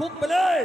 คุกไปเลย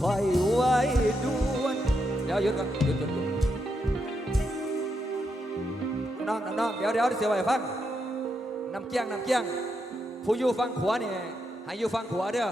คอยไว้ดวนเดี๋ยวหยุดก่อนหยุดหยุดหยุดน้องน้องเดี๋ยวเดี๋ยวเสียไว้ฟังน้ำเกี้ยงน้ำเกี้ยงผู้อยู่ฟังขวานี่ให้อยู่ฟังขวาเด้อ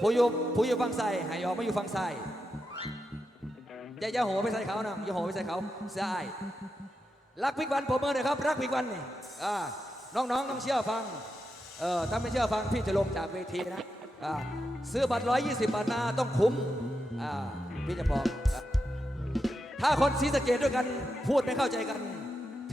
ผู้อยู่ผู้อยู่ฟังซ้ายให้ออกมาอยู่ฟังซ้ายอย่าอย่าโหไปใส่เขานะอย่าโหไปใส่เขาเสียอรักพิกวันผมเมื่อเลยครับ รักพิกวันนี่อ่าน้องน้องต้องเชื่อฟังเออถ้าไม่เชื่อฟังพี่จะลงจากเวทีนะ ซื้อบัตรร้อยยี่สิบบาทมาต้องคุ้มพี่จะบอก ถ้าคนศรีสะเกดด้วยกันพูดไม่เข้าใจกัน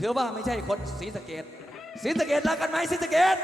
ถือว่าไม่ใช่คนศรีสะเกดศรีสะเกดรักกันไหมศรีสะเกด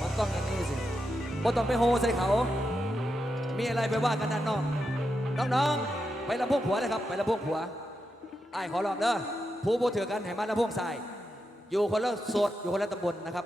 มันต้องอย่างนี้สิบ่ต้องไปโฮใส่เขา มีอะไรไปว่ากันด้านนอก น้องๆ ไปลำพวงผัวเลยครับ ไปลำพวงผัวไอ้ขอรอบเด้อผู้บูถือกันให้มาลำพวงทราย อยู่คนละโสดอยู่คนละตำบลนะครับ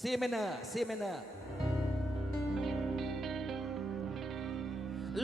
ซีเมเนอร์ซีเมเนอร์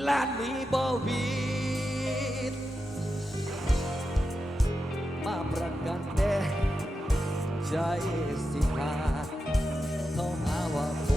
ลานนี้บ่วีดมาประกันแน่ใจสิหาดเขาหาว่าโบ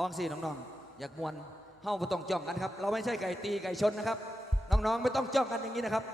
เอาวังสิน้องๆ อยากมวนเฮ้าไม่ต้องจ้องกันครับ เราไม่ใช่ไก่ตีไก่ชนนะครับ น้องๆ ไม่ต้องจ้องกันอย่างนี้นะครับ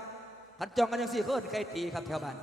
หันจ้องกันอย่างสี่ก็ไก่ตีครับแถวบ้าน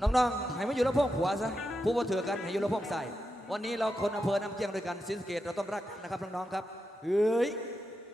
น้องๆ ให้มาอยู่ละพงขวาซะ ผู้บ่ถือกันให้อยู่ละพงใส่วันนี้เราคนอำเภอน้ำเจียงด้วยกันสินสเกตเราต้องรักนะครับน้องๆ ครับ เฮ้ย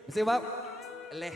ไม่ใช่ว่าเละ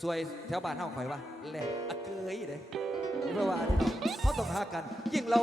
สวยแถวบ้านเฮาข่อยว่าเละอะเกยเด้เพราะว่านี่น้องเขาต้องรักกัน ยิ่งเรา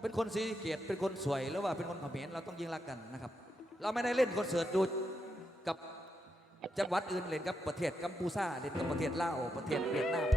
เป็นคนศรีสะเกตเป็นคนสวยหรือว่าเป็นคนขมรเราต้องยิ่งรักกันนะครับ เราไม่ได้เล่นคอนเสิร์ตดูกับจังหวัดอื่นเล่นกับประเทศกัมพูชาเล่นกับประเทศลาวประเทศเวียดนาม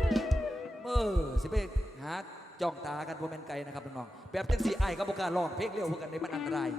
เออสิไปหาจ้องตากันบ่แมนไกลนะครับน้องๆแบบจังสีไอ้ก็บ่การ้องเพลงเร็วพื่อกันในมันอันตราย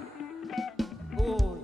โอ้ย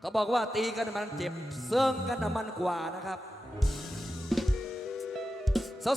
เขาบอกว่าตีกันมันเจ็บเซิงกันมันกว่านะครับ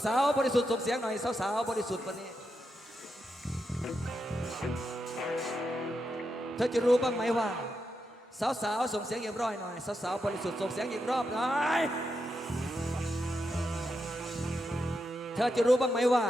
สาวๆบริสุทธิ์ส่งเสียงหน่อยสาวๆบริสุทธิ์วันนี้ เธอจะรู้บ้างไหมว่า สาวๆส่งเสียงอีกร้อยหน่อย สาวๆบริสุทธิ์ส่งเสียงอีกรอบหน่อยเธอจะรู้บ้างไหมว่า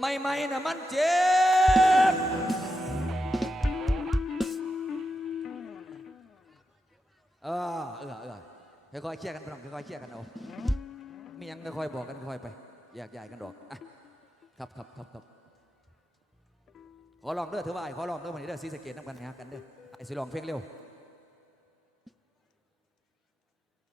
ไม่ไม่นะมันเจ็บ เออเออเออค่อยๆเคลียร์กันไปน้องค่อยๆเคลียร์กันเอามียังค่อยๆบอกกันค่อยๆไปแยกย้ายกันดอกอะครับครับครับครับขอลองเด้อเถอว่าไอ้ขอลองเด้อวันนี้เด้อซีสเกตน้ำกันหากันเด้อไอ้สิลองเพลงเร็ว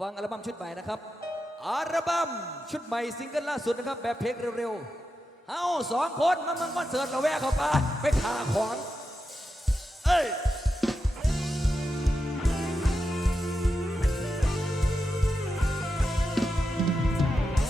ฟังอัลบั้มชุดใหม่นะครับ อัลบั้มชุดใหม่ซิงเกิลล่าสุดนะครับ แบบเพลงเร็วๆ เฮาสองคนมามังคอนเสิร์ตเราแวะเข้าไปไปขาของ เอ้ย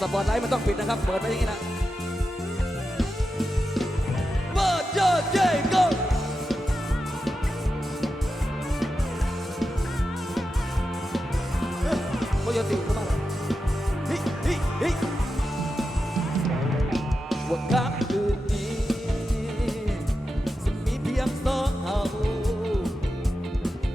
สปอตไลท์มันต้องปิดนะครับ เปิดไปอย่างนี้นะ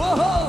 喔吼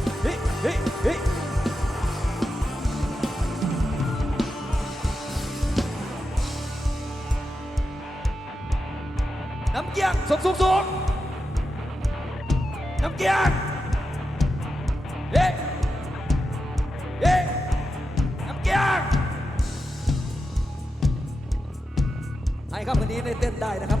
เต้นได้นะครับ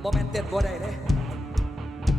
โมเมนต์เต้นบ่ได้เลย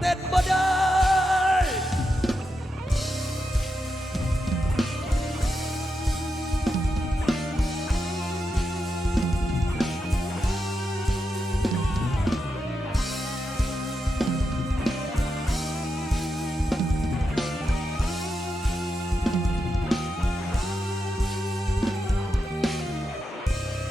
เต้นบ่ได้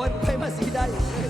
Lord, pay my seed.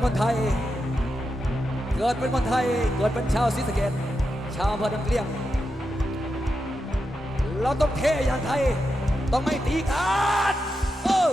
เ็นคนไทย เกิดเป็นคนไทย เกิดเป็นชาวศรีสะเกดชาวพนังเกลียง เราต้องเท่อย่างไทย ต้องไม่ตีกันเออ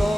รอ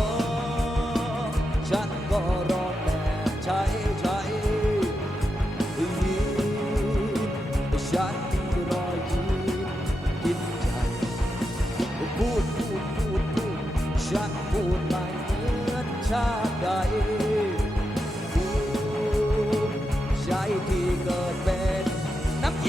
ฉันก็ร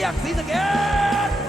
จากซีสเกต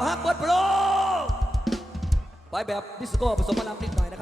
หักเบิดโปรไปแบบดิสโก้ผสมมะลาวนิดหน่อยนะ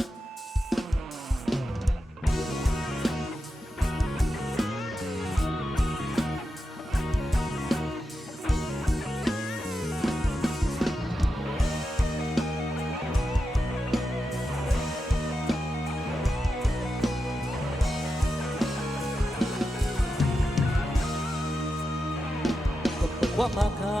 มาเขา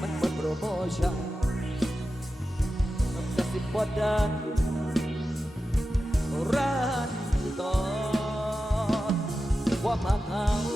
มันหมนโปรโมชั่นน้ำแต่สิบวดดันร้านต่อว่ามาเขา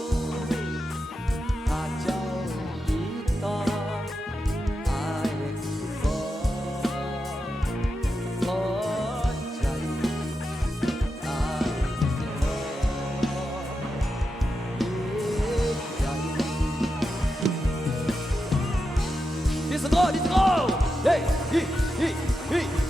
let's go let's go hey hey hey hey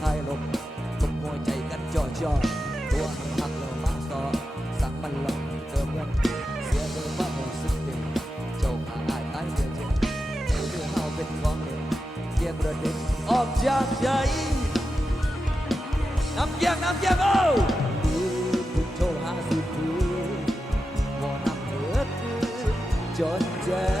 จดจอ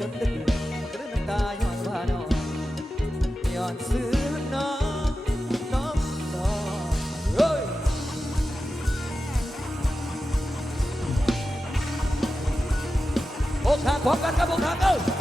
จนดึกกระน้ำตาย้อนว่าน้องย้อนซื้อน้องน้องน้องเฮ้ยโอกหัพบกันครับโอกหักเอ้า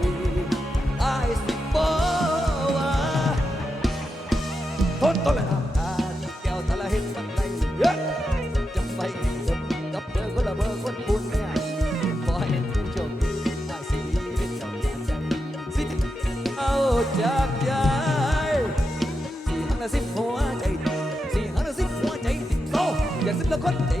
கொத்தை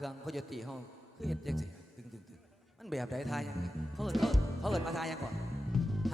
เครื่องพยติเขาคือเห็ดยังสิตึงตึงตึงมันแบบไหนทายยังไงเขาเอินเขาเขาเอินมาทายยังก่อน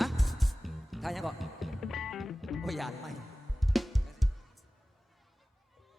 ฮะทายยังก่อนโอ้ยานไม่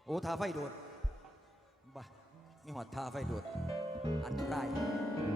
โอ้ทาไฟโดดบ้ามีหอดทาไฟโดดอันตราย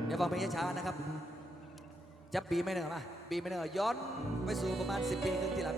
เดี๋ยวฟังเพลงช้าๆนะครับจะปีไม่เหนื่อยมาปีไม่เหนื่อยย้อนไปสู่ประมาณสิบปีครึ่งที่แล้ว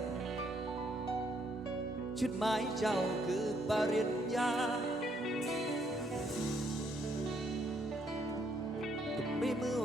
ชุดไม้เจ้าคือปริญญา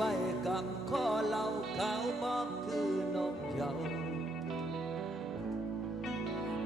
ไว้กับข้อเหล่าขาวมอกคือนกเหยา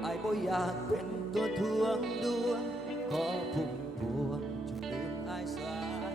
ไอ้บ่อยากเป็นตัวทวงดวงขอพุ่งพวงจุดลืมไอ้สาย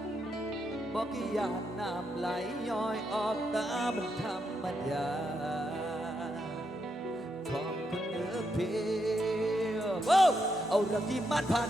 บอกกี่ยานน้ำไหลย้อยออกตามันธรรมดาขอบคุณเนื้อเพียวเอาเรื่องที่มันพัน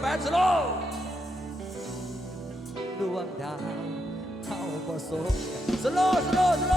แบนสโลว์ดวงดาวเข้าบ่สมกันสโลว์สโลว์สโล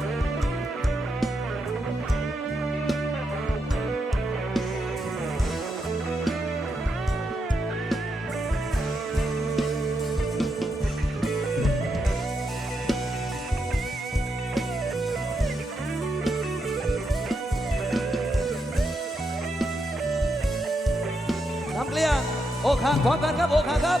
โอกหักพร้อมกันครับโอกหักครับ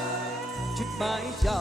จุดหมายเจ้า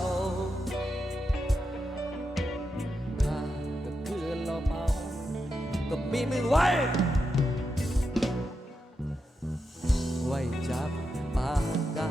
ถ้าก็คือเราเมาก็มีมือไว้ ไว้จับปากกา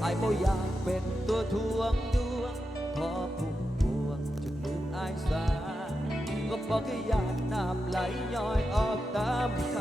ไอ้บ่อยากเป็นตัวทวงดวงขอพุ่มพวงจนลืมอายสาก็บอกแค่อยากน้ำไหลย้อยออกตามธร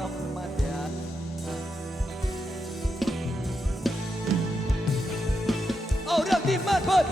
น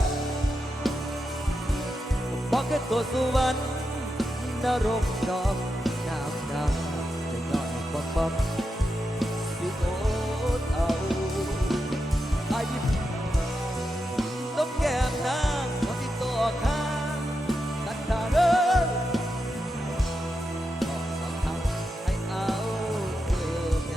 บอกแค่ตัวสุวรรณนรกดอกน้ำน้ำใจนอนบอกบอก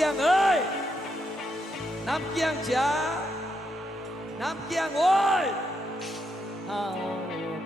กียงเอ้ยน้ำเกียงจ๋าน้ำเกียงโอ้ยเอา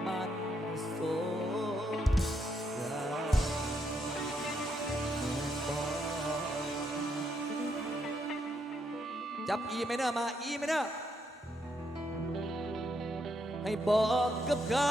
มันสมกันบอกจับอีไมเนอร์มาอีไมเนอร์ให้บอกกับเขา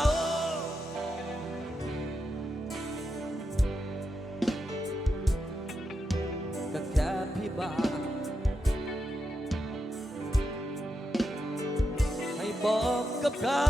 กับเขา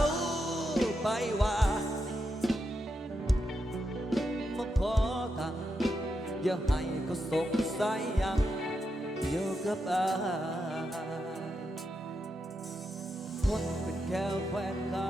ไปว่ามาขอตังอย่าให้เขาสงสัยยังอยู่กับอาคนเป็นแค่แฟนเขา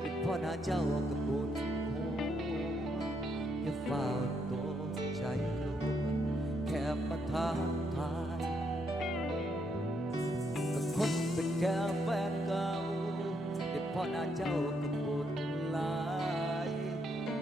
เป็นพ่อหน้าเจ้ากับบุญอย่าเฝ้าตกใจกลัวแค่มาทามทายคนเป็นแค่แฟน พ่อหน้าเจ้าก็บุญหลาย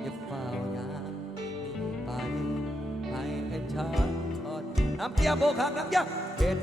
อย่าเฝ้าอยางหนีไป ให้เห็นชัดอ่อนน้ำเกียโบกหักน้ำเกียาเห็ด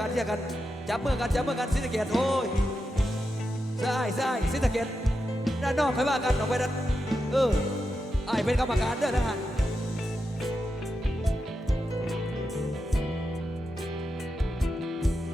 กันเที่ยกัน จับมือกันจับมือกันสิสะเกตโอ้ยใช่ใช่สิสะเกตด้านนอกใครว่ากันออกไปด้านเออไอเป็นกรรมการเด้อทหาร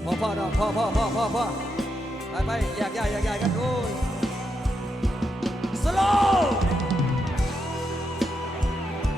พ่อพ่อน้องพ่อพ่อพ่อพ่อพ่อไปไปแยกย้ายแยกย้ายกันโอ้ยสโล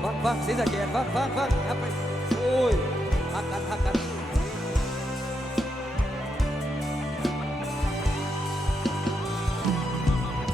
ฟังฟังศรีสะเกดฟังฟังฟังครับไปโอ้ยพักกันพักกัน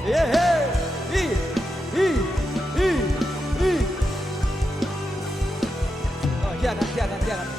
เฮ้เฮ้อีกันเฮียกันเฮียกัน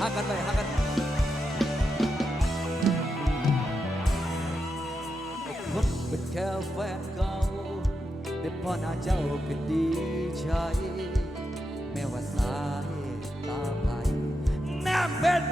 หักกันไปหักกันคนเป็นแค่แฟนเก่าเป็นพอหน้าเจ้าก็ดีใจแม้ว่าสายตาไปน้ำเป็น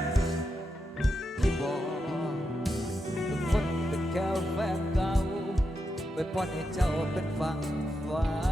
วันให้เจ้าเป็นฝังฟ้า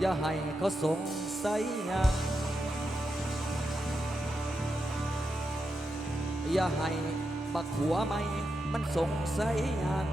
อย่าให้เขาสงสัยยังอย่าให้บักหัวไม่มันสงสัยยัง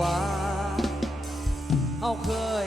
ว่าเอาเคย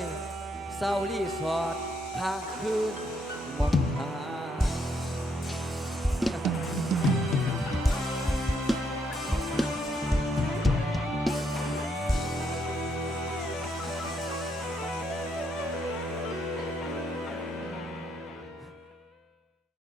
เศร้ารีสอดทางคืน